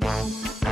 Música